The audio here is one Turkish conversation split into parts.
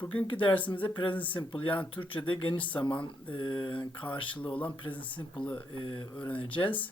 Bugünkü dersimizde present simple yani Türkçe'de geniş zaman e, karşılığı olan present simple'ı e, öğreneceğiz.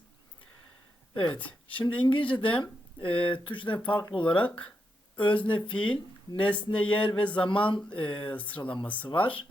Evet, şimdi İngilizce'de e, Türkçe'den farklı olarak özne fiil, nesne, yer ve zaman e, sıralaması var.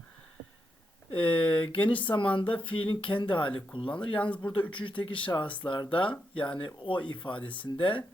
E, geniş zamanda fiilin kendi hali kullanılır. Yalnız burada üçüncü tekil şahıslarda yani o ifadesinde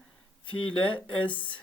fiile s,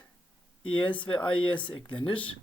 es ve ies eklenir.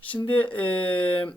Şimdi eee,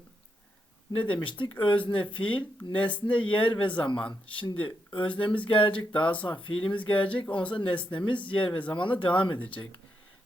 ne demiştik? Özne, fiil, nesne, yer ve zaman. Şimdi öznemiz gelecek, daha sonra fiilimiz gelecek, ondan nesnemiz yer ve zamanla devam edecek.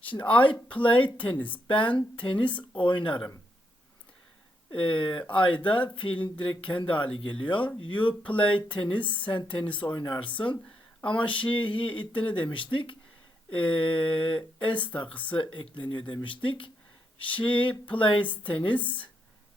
Şimdi I play tenis. Ben tenis oynarım. Eee I'da fiilin direkt kendi hali geliyor. You play tenis. Sen tenis oynarsın. Ama she, he, it'te ne demiştik? Eee s takısı ekleniyor demiştik. She plays tennis.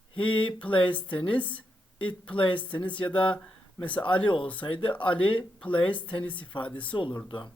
He plays tennis. It plays tennis ya da mesela Ali olsaydı Ali plays tennis ifadesi olurdu.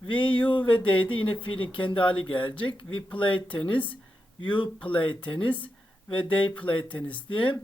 We, you ve they'de yine fiilin kendi hali gelecek. We play tennis. You play tennis ve they play tennis diye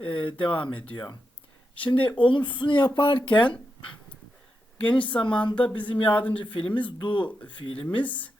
e, devam ediyor. Şimdi olumsuzunu yaparken geniş zamanda bizim yardımcı fiilimiz do fiilimiz.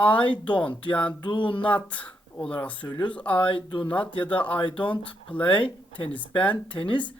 I don't yani do not olarak söylüyoruz. I do not ya da I don't play tenis. Ben tenis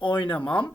oynamam.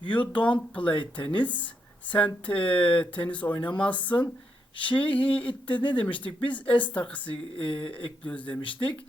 You don't play tenis. Sen te- tenis oynamazsın. She, he, it'te ne demiştik? Biz s takısı e, ekliyoruz demiştik.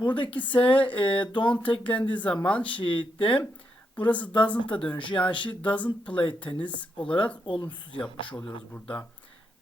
Buradaki s e, don't eklendiği zaman she, it'te burası doesn't'a dönüşüyor. Yani she doesn't play tenis olarak olumsuz yapmış oluyoruz burada.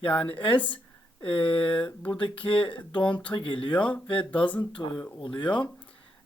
Yani s e, buradaki don't'a geliyor ve doesn't e, oluyor.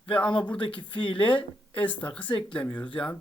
Ve ama buradaki fiile s takısı eklemiyoruz. Yani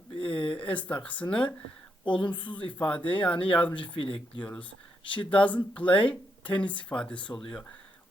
e, s takısını olumsuz ifadeye yani yardımcı fiil ekliyoruz. She doesn't play tenis ifadesi oluyor.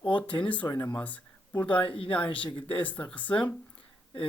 O tenis oynamaz. Burada yine aynı şekilde s takısı e,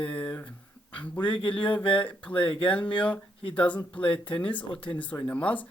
buraya geliyor ve play'e gelmiyor. He doesn't play tenis. O tenis oynamaz.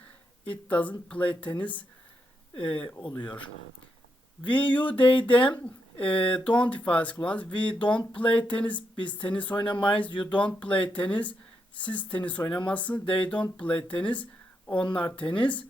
It doesn't play tenis e, oluyor. We, you, they'de e, don't ifadesi kullanırız. We don't play tenis. Biz tenis oynamayız. You don't play tenis. Siz tenis oynamazsınız. They don't play tenis. Onlar tenis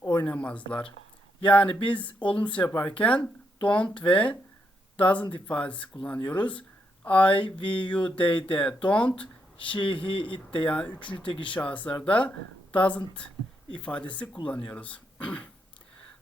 oynamazlar. Yani biz olumsuz yaparken don't ve doesn't ifadesi kullanıyoruz. I, we, you, they de don't. She, he, it de yani üçüncü tekil şahıslarda doesn't ifadesi kullanıyoruz.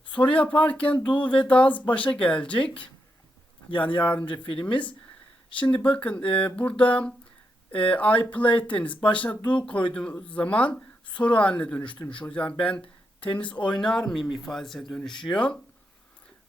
Soru yaparken do ve does başa gelecek. Yani yardımcı fiilimiz. Şimdi bakın e, burada e, I play tenis başına do koyduğum zaman soru haline dönüştürmüş oluyor. Yani ben tenis oynar mıyım ifadesine dönüşüyor.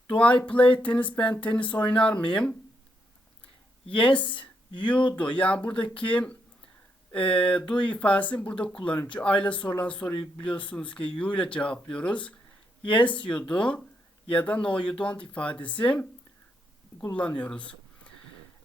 Do I play tenis? Ben tenis oynar mıyım? Yes, you do. Yani buradaki e, do ifadesini burada kullanıyorum. Çünkü I ile sorulan soruyu biliyorsunuz ki you ile cevaplıyoruz. Yes you do ya da no you don't ifadesi kullanıyoruz.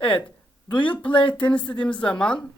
Evet. Do you play tenis dediğimiz zaman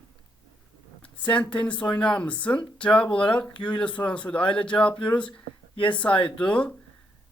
sen tenis oynar mısın? Cevap olarak you ile soran soruda I ile cevaplıyoruz. Yes I do.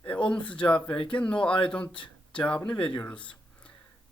E, olumsuz cevap verirken no I don't cevabını veriyoruz.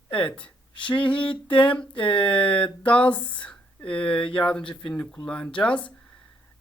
Evet. She he de e, does e, yardımcı fiilini kullanacağız.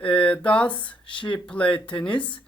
E, does she play tennis?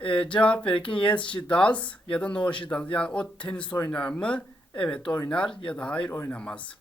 E, cevap verirken yes she does ya da no she does. Yani o tenis oynar mı? Evet oynar ya da hayır oynamaz.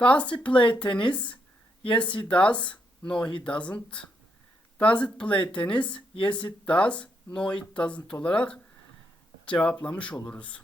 Does he play tennis? Yes he does. No he doesn't. Does it play tennis? Yes it does. No it doesn't olarak cevaplamış oluruz.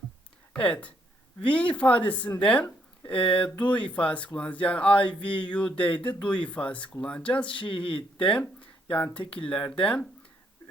Evet. We ifadesinde e, do ifadesi kullanacağız. Yani I, we, you, they'de do ifadesi kullanacağız. She, he, de yani tekillerde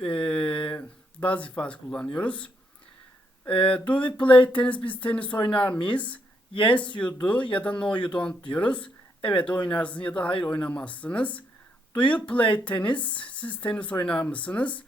e, does ifadesi kullanıyoruz. E, do we play tenis? Biz tenis oynar mıyız? Yes you do ya da no you don't diyoruz. Evet oynarsınız ya da hayır oynamazsınız. Do you play tenis? Siz tenis oynar mısınız?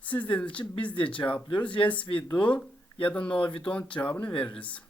Siz dediğiniz için biz diye cevaplıyoruz. Yes we do ya da no we don't cevabını veririz.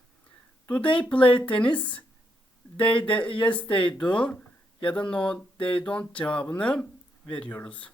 Do they play tennis? They de, yes they do ya da no they don't cevabını veriyoruz.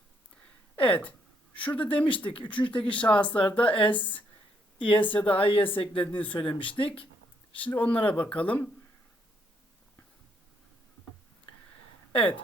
Evet. Şurada demiştik. Üçüncüdeki şahıslarda s, es ya da is eklediğini söylemiştik. Şimdi onlara bakalım. Evet.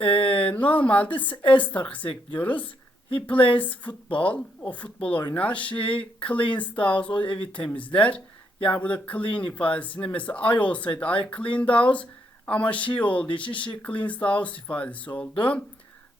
Ee, normalde S takısı ekliyoruz. He plays football. O futbol oynar. She cleans the house. O evi temizler. Yani burada clean ifadesini mesela I olsaydı I clean the house ama she olduğu için she cleans the house ifadesi oldu.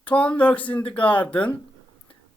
Tom works in the garden.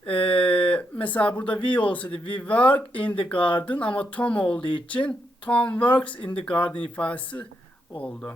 Ee, mesela burada we olsaydı we work in the garden ama Tom olduğu için Tom works in the garden ifadesi oldu.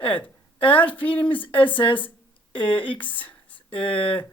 Evet. Eğer fiilimiz SS, e, X, e,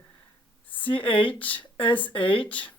CH, SH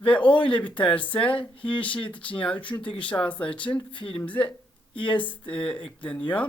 ve O ile biterse he, she için yani üçüncü tekil şahıslar için fiilimize es e, ekleniyor.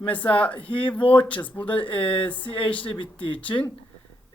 Mesela he watches burada e, CH ile bittiği için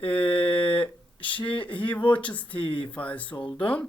e, she, he watches TV ifadesi oldu.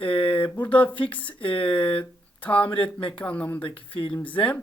E, burada fix e, tamir etmek anlamındaki fiilimize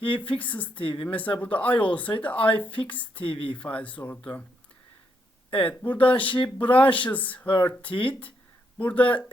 He fixes TV. Mesela burada I olsaydı I fix TV ifadesi oldu. Evet burada she brushes her teeth. Burada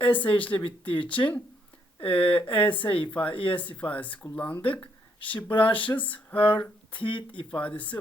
e, sh ile bittiği için e, es ifade, es ifadesi kullandık. She brushes her teeth ifadesi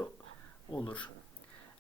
olur.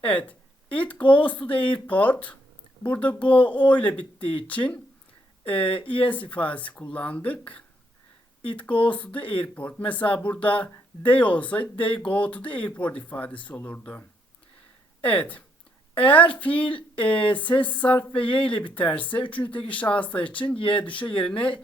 Evet. It goes to the airport. Burada go o ile bittiği için e, es ifadesi kullandık. It goes to the airport. Mesela burada they olsaydı they go to the airport ifadesi olurdu. Evet. Eğer fiil e, ses, sarf ve y ile biterse üçüncü tekil şahıslar için y düşe yerine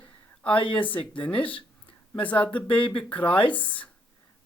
is eklenir. Mesela the baby cries.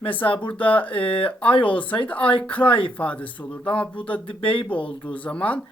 Mesela burada e, I olsaydı I cry ifadesi olurdu. Ama burada the baby olduğu zaman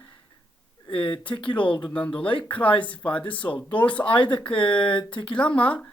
e, tekil olduğundan dolayı cries ifadesi oldu. Doğrusu I da e, tekil ama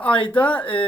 ayda e,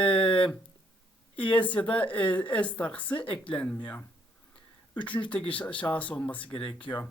es ya da e, s takısı eklenmiyor. Üçüncü tekil şahıs olması gerekiyor.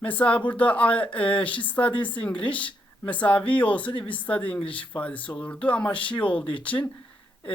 Mesela burada e, she studies English. Mesela we olsaydı we study English ifadesi olurdu ama she olduğu için e,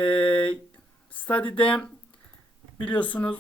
study'de biliyorsunuz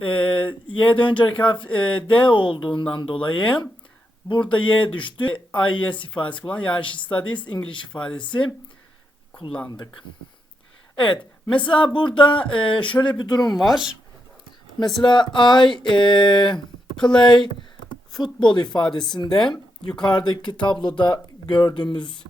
e, y'den önceki harf e, d olduğundan dolayı Burada Y düştü. IES ifadesi kullan. Yani studies English ifadesi kullandık. Evet. Mesela burada e, şöyle bir durum var. Mesela I e, play futbol ifadesinde yukarıdaki tabloda gördüğümüz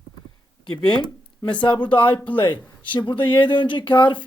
gibi. Mesela burada I play. Şimdi burada Y'den önceki harf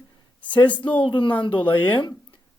sesli olduğundan dolayı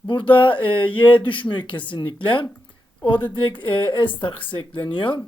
burada e, Y düşmüyor kesinlikle. Orada direkt e, S takısı ekleniyor.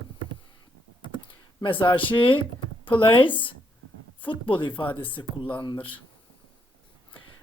Mesela she plays futbol ifadesi kullanılır.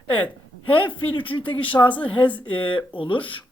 Evet. Have fiil üçüncü tekil şahsı has e, olur.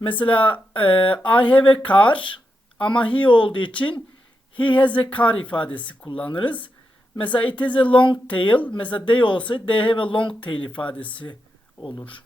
Mesela e, I have a car ama he olduğu için he has a car ifadesi kullanırız. Mesela it has a long tail. Mesela they olsa they have a long tail ifadesi olur.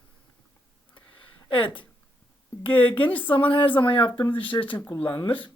Evet. Geniş zaman her zaman yaptığımız işler için kullanılır.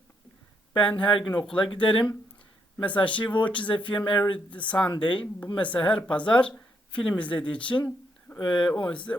Ben her gün okula giderim. Mesela she watches a film every Sunday. Bu mesela her pazar film izlediği için e,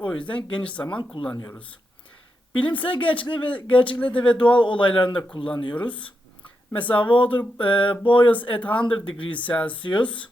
o yüzden geniş zaman kullanıyoruz. Bilimsel gerçekleri ve, gerçeklerde ve doğal olaylarında kullanıyoruz. Mesela water e, boils at 100 degrees Celsius.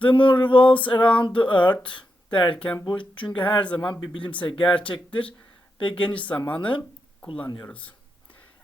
The moon revolves around the earth derken bu çünkü her zaman bir bilimsel gerçektir ve geniş zamanı kullanıyoruz.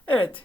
Evet.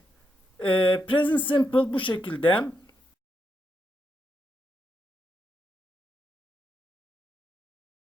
E, present simple bu şekilde.